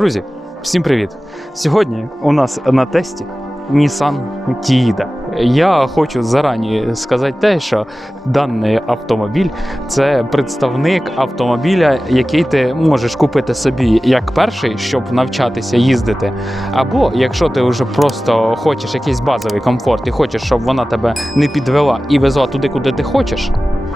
Друзі, всім привіт! Сьогодні у нас на тесті Nissan Tiida. Я хочу зарані сказати те, що даний автомобіль це представник автомобіля, який ти можеш купити собі як перший, щоб навчатися їздити. Або якщо ти вже просто хочеш якийсь базовий комфорт і хочеш, щоб вона тебе не підвела і везла туди, куди ти хочеш.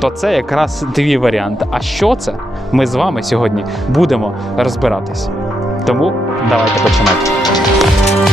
То це якраз дві варіанти. А що це? Ми з вами сьогодні будемо розбиратись. Тому давайте починати.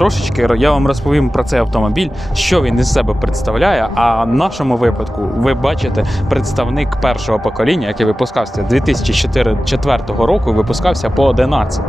Трошечки я вам розповім про цей автомобіль, що він із себе представляє. А в нашому випадку ви бачите представник першого покоління, який випускався 2004 року, випускався по 11.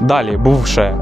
Далі був ще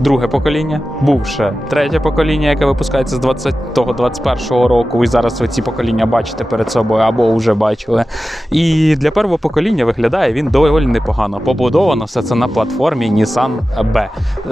друге покоління, був ще третє покоління, яке випускається з 20-21 року. Ви зараз ви ці покоління бачите перед собою або вже бачили. І для першого покоління виглядає він доволі непогано. Побудовано все це на платформі Nissan B.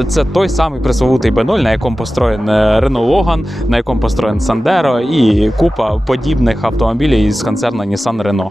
Це той самий присовутий B0, на якому построєн е, Renault Logan, на якому построєн Sandero і купа подібних автомобілів із концерну Nissan Renault.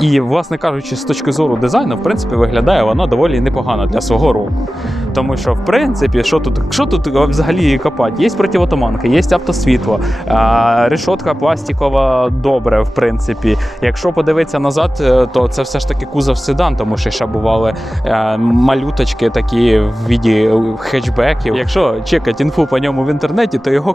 І, власне кажучи, з точки зору дизайну, в принципі, виглядає воно доволі непогано для свого року. Тому що, в принципі, що тут що тут взагалі копати? Є противотуманки, є автосвітло, а, решотка пластикова добре, в принципі. Якщо подивитися назад, е, то це все ж таки кузов седан, тому що ще бували е, малюточки такі в віді хетчбеків. Якщо чекати інфу по ньому в інтернеті, то його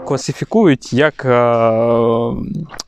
класифікують як е,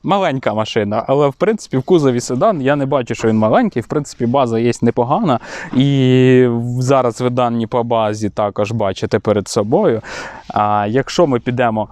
маленька машина. Але в принципі в кузові седан я не бачу, що він маленький. В принципі, база є непогана. І зараз ви дані по базі також бачите перед собою. А якщо ми підемо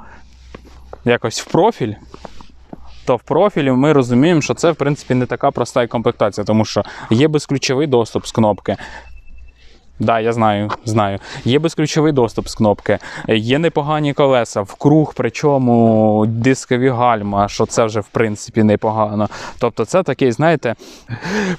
якось в профіль. То в профілі ми розуміємо, що це в принципі не така проста і комплектація, тому що є безключовий доступ з кнопки. Да, я знаю, знаю. Є безключовий доступ з кнопки, є непогані колеса, в круг, причому дискові гальма, що це вже в принципі непогано. Тобто, це такий, знаєте,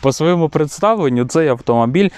по своєму представленню цей автомобіль,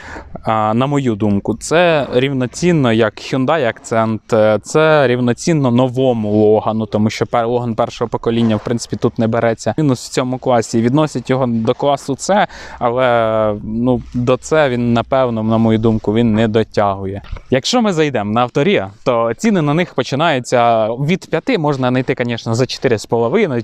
на мою думку, це рівноцінно як Hyundai Accent, е, це рівноцінно новому Логану, тому що Логан першого покоління, в принципі, тут не береться. Мінус в цьому класі. Відносять його до класу С, але ну, до С він, напевно, на мою думку, він не дотягує. Якщо ми зайдемо на авторія, то ціни на них починаються від 5, можна знайти, звісно, за 4,5,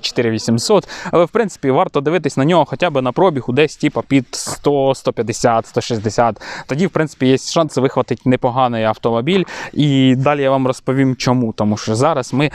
4800, але в принципі варто дивитись на нього хоча б на пробігу десь типу, під 100, 150, 160. Тоді, в принципі, є шанс вихватити непоганий автомобіль. І далі я вам розповім чому. Тому що зараз ми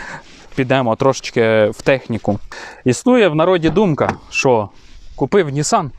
підемо трошечки в техніку. Існує в народі думка, що купив Nissan,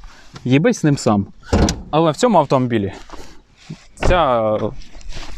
їбись ним сам. Але в цьому автомобілі ця,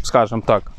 скажімо так,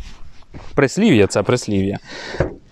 прислів'я, це прислів'я.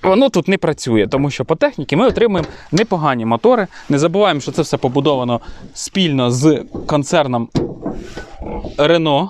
Воно тут не працює, тому що по техніці ми отримуємо непогані мотори. Не забуваємо, що це все побудовано спільно з концерном Renault.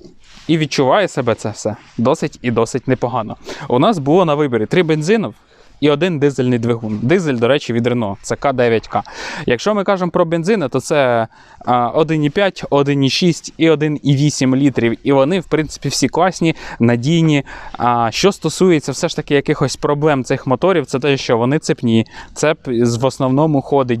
І відчуває себе це все досить і досить непогано. У нас було на виборі три бензинів і один дизельний двигун. Дизель, до речі, від Renault, це К9К. Якщо ми кажемо про бензини, то це 1,5, 1,6 і 1,8 літрів. І вони, в принципі, всі класні, надійні. А що стосується все ж таки якихось проблем цих моторів, це те, що вони цепні. Цеп в основному ходить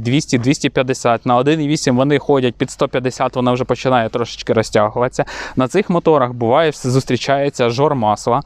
200-250. На 1,8 вони ходять під 150, вона вже починає трошечки розтягуватися. На цих моторах буває, зустрічається жор масла.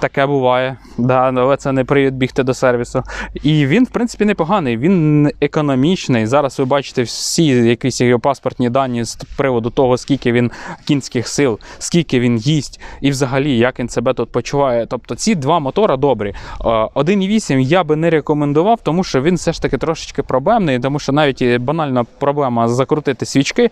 Таке буває, да, але це не привід бігти до сервісу. І він, в принципі, непоганий, він економічний. Зараз ви бачите всі якісь його паспортні дані з приводу того, скільки він кінських сил, скільки він їсть, і взагалі як він себе тут почуває. Тобто ці два мотора добрі. Е, 1.8 я би не рекомендував, тому що він все ж таки трошечки проблемний, тому що навіть банальна проблема закрутити свічки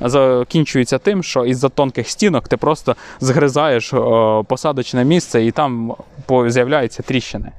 закінчується тим, що із-за тонких стінок ти просто згризаєш посадочне місце і там з'являються тріщини.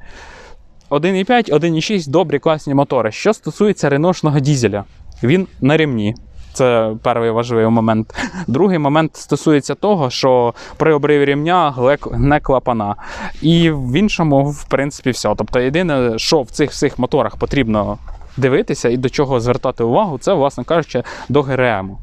1,5, 1,6 добрі класні мотори. Що стосується реношного дізеля, він на ремні. Це перший важливий момент. Другий момент стосується того, що при обриві рівня не клапана. І в іншому, в принципі, все. Тобто, єдине, що в цих всіх моторах потрібно дивитися і до чого звертати увагу, це, власне кажучи, до ГРМ.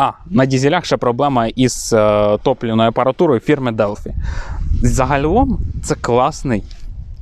А, на дізелях ще проблема із е, топлівною апаратурою фірми Delphi. Загалом це класний,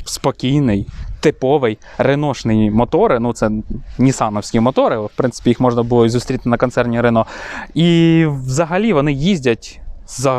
спокійний, типовий реношний мотори. Ну, це нісановські мотори, в принципі, їх можна було і зустріти на концерні Рено. І взагалі вони їздять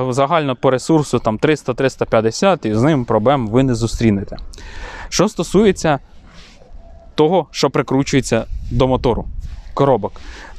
загально по ресурсу там 300-350, і з ним проблем ви не зустрінете. Що стосується того, що прикручується до мотору, коробок.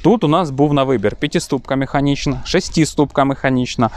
Тут у нас був на вибір п'ятиступка механічна, шестиступка механічна,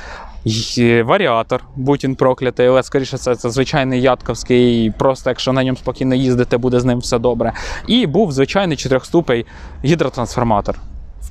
варіатор, будь він проклятий, але скоріше це, це звичайний ятковський, просто якщо на ньому спокійно їздити, буде з ним все добре. І був звичайний чотирьохступий гідротрансформатор.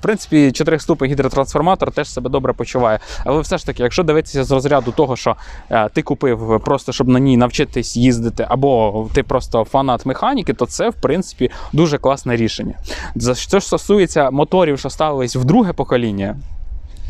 Принципі, чотирьохступий гідротрансформатор теж себе добре почуває. Але все ж таки, якщо дивитися з розряду того, що е, ти купив просто щоб на ній навчитись їздити, або ти просто фанат механіки, то це в принципі дуже класне рішення. За що ж стосується моторів, що ставились в друге покоління,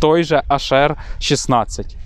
той же HR 16.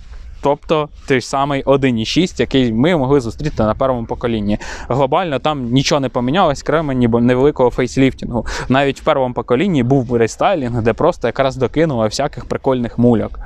Тобто той самий 1.6, який ми могли зустріти на першому поколінні. Глобально там нічого не помінялось, крім невеликого фейсліфтінгу. Навіть в першому поколінні був рестайлінг, де просто якраз докинули всяких прикольних муляк.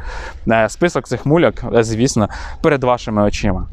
Е, Список цих муляк, е, звісно, перед вашими очима.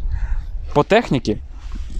По техніці,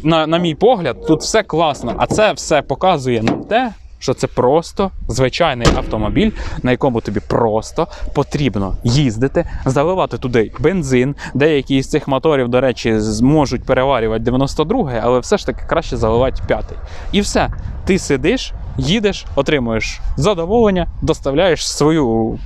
на, на мій погляд, тут все класно, а це все показує нам те, що це просто звичайний автомобіль, на якому тобі просто потрібно їздити, заливати туди бензин. Деякі з цих моторів, до речі, зможуть переварювати 92-й, але все ж таки краще заливати п'ятий. І все. Ти сидиш, їдеш, отримуєш задоволення, доставляєш свою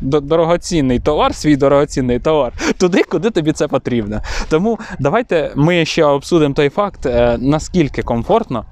дорогоцінний товар, свій дорогоцінний товар туди, куди тобі це потрібно. Тому давайте ми ще обсудимо той факт, е, наскільки комфортно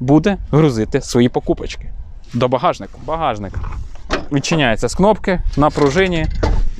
буде грузити свої покупочки до багажника. Багажник відчиняється з кнопки на пружині.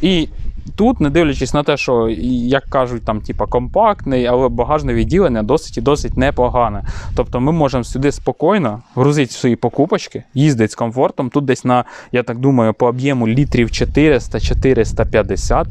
І тут, не дивлячись на те, що, як кажуть, там, типа, компактний, але багажне відділення досить і досить непогане. Тобто ми можемо сюди спокійно грузити свої покупочки, їздити з комфортом. Тут десь на, я так думаю, по об'єму літрів 400-450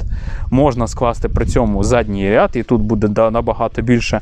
можна скласти при цьому задній ряд, і тут буде набагато більше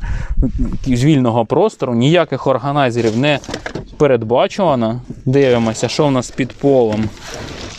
вільного простору. Ніяких органайзерів не передбачувано. Дивимося, що в нас під полом.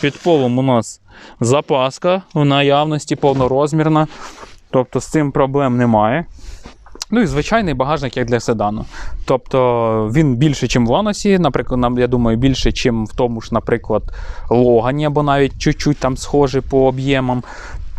Під полом у нас запаска в наявності повнорозмірна. Тобто з цим проблем немає. Ну і звичайний багажник, як для седану. Тобто він більше, ніж в Ланосі, наприклад, я думаю, більше, ніж в тому ж, наприклад, Логані, або навіть чуть-чуть там схожий по об'ємам.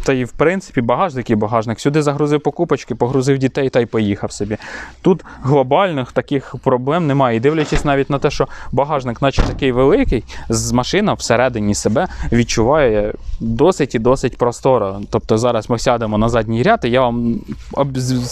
Та і в принципі багажник і багажник. Сюди загрузив покупочки, погрузив дітей та й поїхав собі. Тут глобальних таких проблем немає. І дивлячись навіть на те, що багажник, наче такий великий, з машина всередині себе відчуває досить і досить просторо. Тобто зараз ми сядемо на задній ряд, і я вам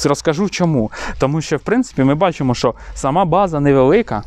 розкажу чому. Тому що, в принципі, ми бачимо, що сама база невелика.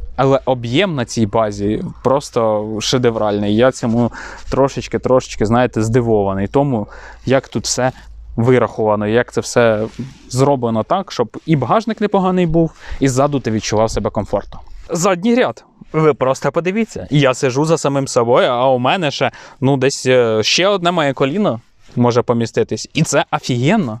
Але об'єм на цій базі просто шедевральний. Я цьому трошечки, трошечки, знаєте, здивований. Тому як тут все вираховано, як це все зроблено так, щоб і багажник непоганий був, і ззаду ти відчував себе комфортно. Задній ряд. Ви просто подивіться. Я сижу за самим собою, а у мене ще ну, десь е, ще одне моє коліно може поміститись. І це офігенно.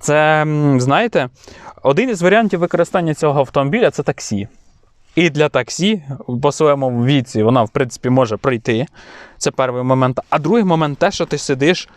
Це, знаєте, один із варіантів використання цього автомобіля це таксі. І для таксі по своєму віці вона, в принципі, може прийти. Це перший момент. А другий момент те, що ти сидиш.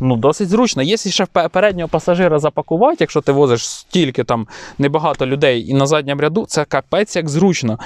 Ну, досить зручно. Якщо ще пе- переднього пасажира запакувати, якщо ти возиш стільки там небагато людей і на задньому ряду, це капець як зручно.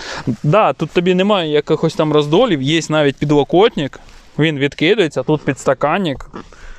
Да, тут тобі немає якихось там роздолів, є навіть підлокотник, він відкидається, тут підстаканник.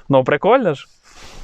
Ну, прикольно ж.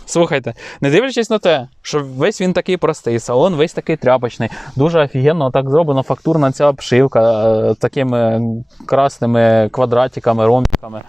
Слухайте, не дивлячись на те, що весь він такий простий, салон весь такий тряпочний, дуже офігенно так зроблена фактурна ця обшивка е, такими красними квадратиками, ромбиками,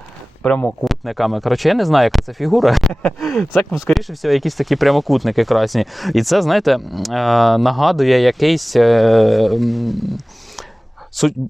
прямокутниками. Коротше, я не знаю, яка це фігура. Це, скоріше всього, якісь такі прямокутники красні. І це, знаєте, е, нагадує якийсь, е,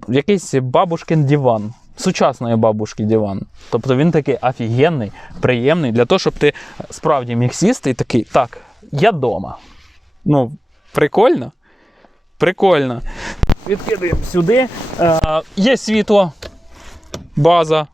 якийсь бабушкин диван. Сучасної бабушки диван. Тобто він такий офігенний, приємний для того, щоб ти справді міг сісти і такий, так, я вдома. Ну, прикольно. Прикольно. Відкидаємо сюди. Е, є світло, база.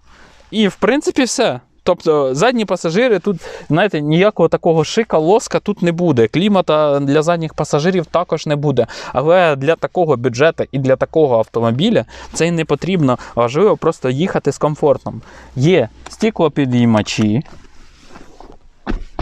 І в принципі все. Тобто задні пасажири тут, знаєте, ніякого такого шика, лоска тут не буде. Клімата для задніх пасажирів також не буде. Але для такого бюджету і для такого автомобіля це не потрібно. Важливо просто їхати з комфортом. Є стіклопідіймачі,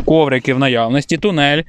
коврики в наявності, тунель.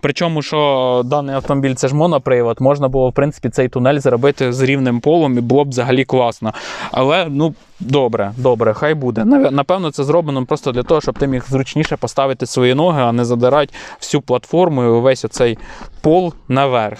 Причому, що даний автомобіль це ж монопривод, можна було, в принципі, цей тунель зробити з рівним полом і було б взагалі класно. Але ну добре, добре, хай буде. Напевно, це зроблено просто для того, щоб ти міг зручніше поставити свої ноги, а не задирати всю платформу і увесь оцей пол наверх.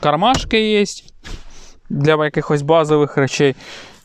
Кармашки є для якихось базових речей.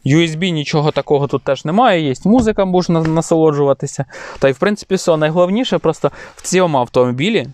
USB нічого такого тут теж немає, є музика, можна насолоджуватися. Та й в принципі все. Найголовніше просто в цьому автомобілі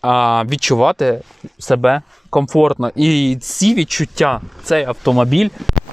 а, відчувати себе комфортно. І ці відчуття цей автомобіль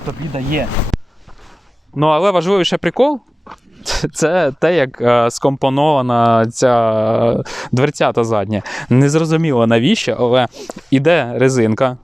тобі дає. Ну, але важливий ще прикол. Це те, як е, скомпонована ця дверцята задня. Незрозуміло навіщо, але іде резинка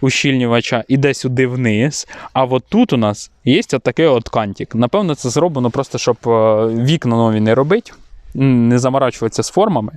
ущільнювача, іде сюди вниз. А от тут у нас є от такий от кантик. Напевно, це зроблено просто, щоб е, вікна нові не робити, не заморачуватися з формами.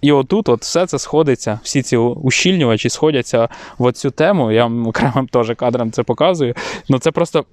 І отут от все це сходиться, всі ці ущільнювачі сходяться в цю тему. Я вам окремим теж кадром це показую. Ну це просто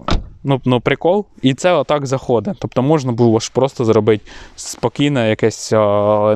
ну, ну, прикол. І це отак заходить. Тобто можна було ж просто зробити спокійне якесь е,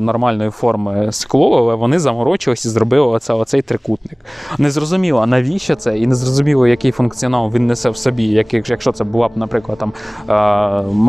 нормальної форми скло, але вони заморочились і зробили оце, оцей трикутник. Не зрозуміло, навіщо це, і не зрозуміло, який функціонал він несе в собі. Який, якщо це була б, наприклад, там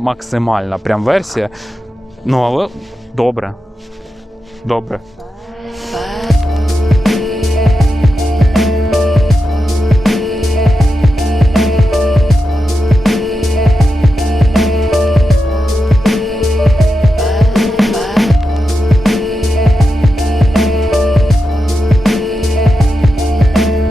максимальна прям версія. Ну, але добре. Добре.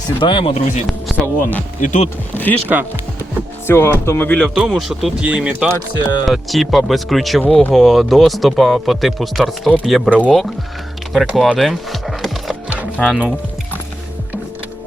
Сідаємо, друзі, в салон. І тут фішка цього автомобіля в тому, що тут є імітація типа безключового доступу по типу старт-стоп, є брелок. Перекладаємо. А ну.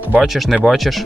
Бачиш, не бачиш?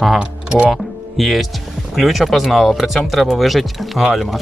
Ага. О, єсть. Ключ опознало. При цьому треба вижити гальма.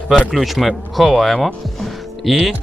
Тепер ключ ми ховаємо і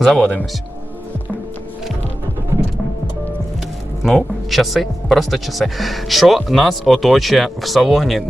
заводимось. Ну, часи, просто часи. Що нас оточує в салоні?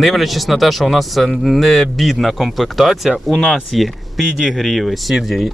Дивлячись на те, що у нас не бідна комплектація, у нас є підігріви,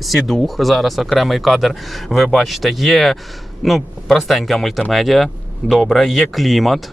сідух, зараз окремий кадр, ви бачите, є ну, простенька мультимедіа, добре, є клімат.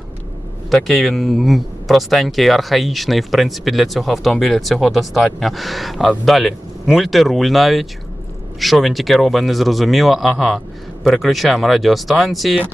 Такий він простенький, архаїчний, в принципі, для цього автомобіля цього достатньо. А далі мультируль навіть. Що він тільки робить, не зрозуміло. Ага, переключаємо радіостанції,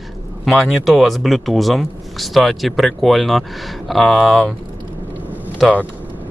магнітола з блютузом. Кстати, прикольно. А, так,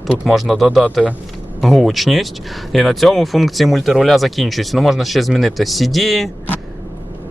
тут можна додати гучність. І на цьому функції мультируля закінчуються. Ну, можна ще змінити CD.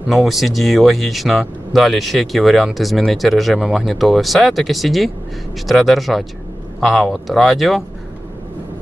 No CD, логічно. Далі ще які варіанти змінити режими магнітоли. Все, таке CD. Чи треба держати? Ага, от радіо.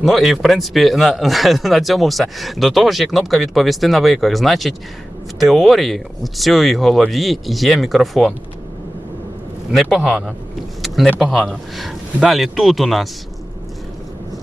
Ну і в принципі на, на цьому все. До того ж, є кнопка відповісти на виклик. Значить, в теорії в цій голові є мікрофон. Непогано. Непогано. Далі тут у нас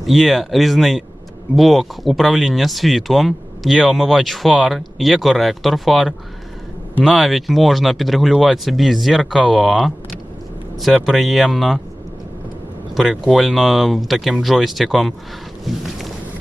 є різний блок управління світлом, є омивач фар, є коректор фар. Навіть можна підрегулювати собі зеркала. Це приємно. Прикольно таким джойстиком.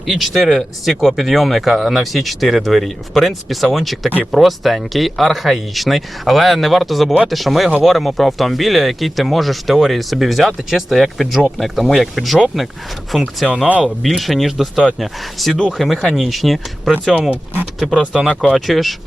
І 4 стеклопідйомника на всі 4 двері. В принципі, салончик такий простенький, архаїчний. Але не варто забувати, що ми говоримо про автомобіль, який ти можеш в теорії собі взяти чисто як піджопник. Тому як піджопник функціоналу більше, ніж достатньо. Сідухи механічні, при цьому ти просто накачуєш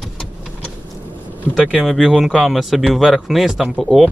такими бігунками собі вверх-вниз, там оп,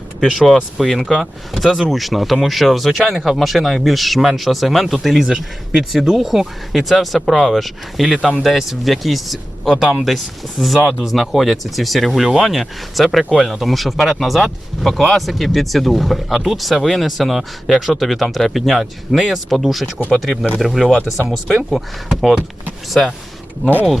пішла спинка. Це зручно, тому що в звичайних автомашинах більш меншого сегменту ти лізеш під сідуху і це все правиш. Ілі там десь в якійсь. Отам десь ззаду знаходяться ці всі регулювання. Це прикольно, тому що вперед-назад по класики під сідухою. А тут все винесено. Якщо тобі там треба підняти вниз, подушечку, потрібно відрегулювати саму спинку. От, все. Ну,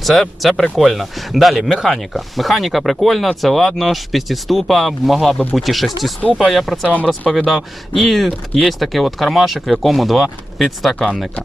це, це прикольно. Далі, механіка. Механіка прикольна, це ладно, ж п'ятиступа, могла би бути і шестиступа, я про це вам розповідав. І є такий от кармашик, в якому два підстаканника.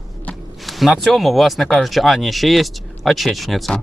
На цьому, власне кажучи, а, ні, ще є очечниця.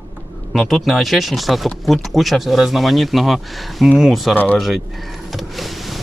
Ну тут не очечниця, тут куча різноманітного мусора лежить.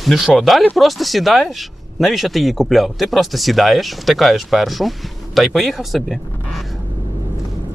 Ну що, далі просто сідаєш. Навіщо ти її купляв? Ти просто сідаєш, втикаєш першу та й поїхав собі.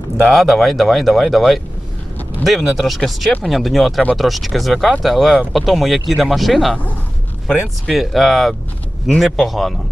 Да, давай, давай, давай, давай. Дивне трошки щеплення, до нього треба трошечки звикати, але по тому, як їде машина, в принципі, е, непогано.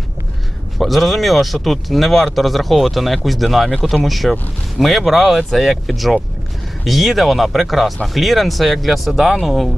Зрозуміло, що тут не варто розраховувати на якусь динаміку, тому що ми брали це як піджопник. Їде вона прекрасно. Кліренса, як для седану,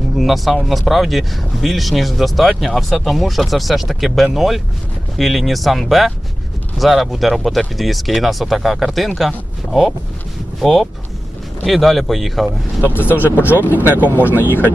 насправді більш ніж достатньо, а все тому, що це все ж таки B0 і Nissan B. Зараз буде робота підвіски. І у нас отака картинка. Оп, оп. І далі поїхали. Тобто це вже поджопник, на якому можна їхати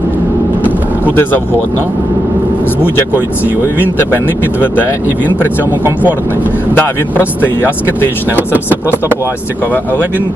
куди завгодно, з будь-якою цілею. Він тебе не підведе і він при цьому комфортний. Так, да, він простий, аскетичний, оце все просто пластикове, але він.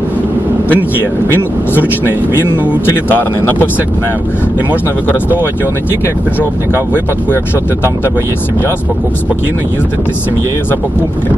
Він є, він зручний, він утилітарний, на повсякднев. І можна використовувати його не тільки як піджопник, а в випадку, якщо ти там в тебе є сім'я, спокійно їздити з сім'єю за покупки.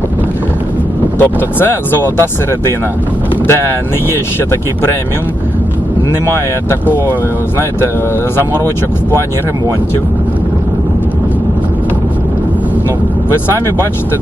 Тобто це золота середина, де не є ще такий преміум, немає такого, знаєте, заморочок в плані ремонтів. Ну, ви самі бачите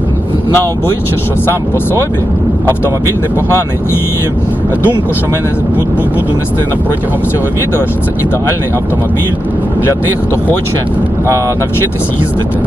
на обличчі, що сам по собі автомобіль непоганий. І думку, що мене бу- бу- буду нести протягом всього відео, що це ідеальний автомобіль для тих, хто хоче навчитись їздити.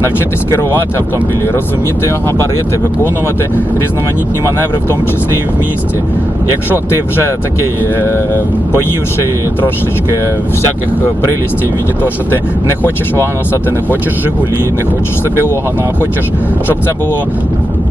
Навчитись керувати автомобілі, розуміти його габарити, виконувати різноманітні маневри, в тому числі і в місті. Якщо ти вже такий е, поївший трошечки всяких прилістів від того, що ти не хочеш Ланоса, ти не хочеш Жигулі, не хочеш собі Логана, а хочеш, щоб це було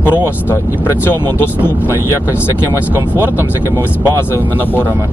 просто і при цьому доступно і якось з якимось комфортом, з якимись базовими наборами,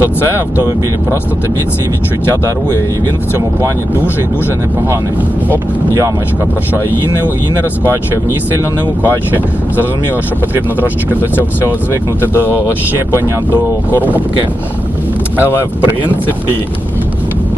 то це автомобіль просто тобі ці відчуття дарує. І він в цьому плані дуже і дуже непоганий. Оп, ямочка пройшла. Її не, її не розкачує, в ній сильно не укачує. Зрозуміло, що потрібно трошечки до цього всього звикнути, до щеплення, до коробки. Але в принципі,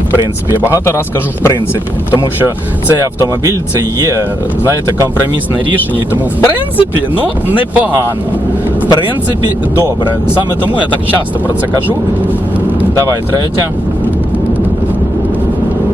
в принципі, я багато раз кажу в принципі, тому що цей автомобіль це є, знаєте, компромісне рішення, і тому в принципі, ну непогано. Принципі, добре. Саме тому я так часто про це кажу. Давай, третя.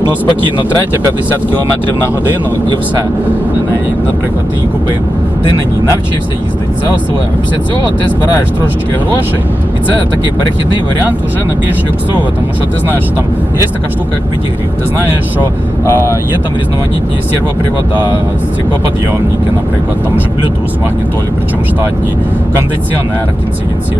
Ну, спокійно, третя, 50 км на годину і все. На неї, наприклад, ти її купив. Ти на ній навчився їздити, це освоїв. Після цього ти збираєш трошечки грошей, і це такий перехідний варіант уже на більш люксовий, тому що ти знаєш, що там є така штука, як підігрів. Ти знаєш, що а, є там різноманітні сервопривода, стеклоподйомники, наприклад, там вже Bluetooth магнітолі, причому штатні, кондиціонер в кінці кінців.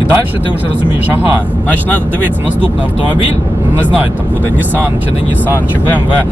І далі ти вже розумієш, ага, значить треба дивитися наступний автомобіль, не знаю, там буде Nissan чи не Nissan, чи BMW,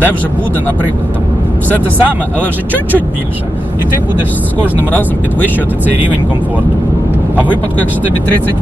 де вже буде, наприклад, там все те саме, але вже чуть-чуть більше. І ти будеш з кожним разом підвищувати цей рівень комфорту. А в випадку, якщо тобі 30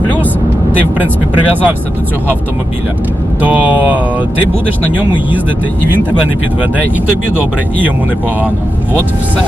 ти в принципі прив'язався до цього автомобіля, то ти будеш на ньому їздити, і він тебе не підведе, і тобі добре, і йому непогано. От все.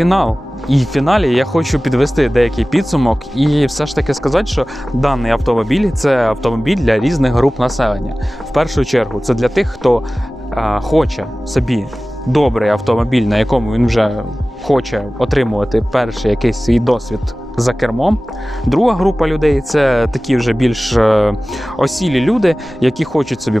Фінал. І в фіналі я хочу підвести деякий підсумок і все ж таки сказати, що даний автомобіль це автомобіль для різних груп населення. В першу чергу, це для тих, хто а, хоче собі добрий автомобіль, на якому він вже хоче отримувати перший якийсь свій досвід за кермом. Друга група людей це такі вже більш е, осілі люди, які хочуть собі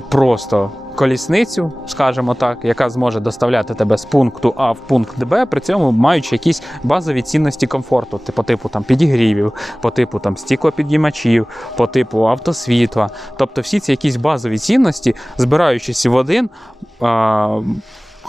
просто колісницю, скажімо так, яка зможе доставляти тебе з пункту А в пункт Б, при цьому маючи якісь базові цінності комфорту, по типу там підігрівів, по типу там стіклопідіймачів, по типу автосвітла. Тобто всі ці якісь базові цінності, збираючись в один.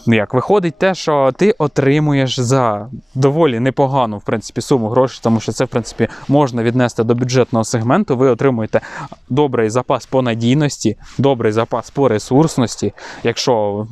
Ну, як виходить те, що ти отримуєш за доволі непогану в принципі суму грошей, тому що це в принципі можна віднести до бюджетного сегменту. Ви отримуєте добрий запас по надійності, добрий запас по ресурсності. Якщо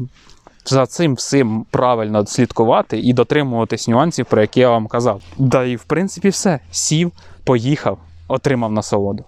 за цим всім правильно слідкувати і дотримуватись нюансів, про які я вам казав. Да і в принципі все. Сів, поїхав, отримав насолоду.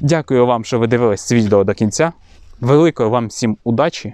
Дякую вам, що ви дивились це відео до кінця. Великої вам всім удачі,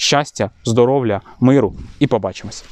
щастя, здоров'я, миру і побачимось.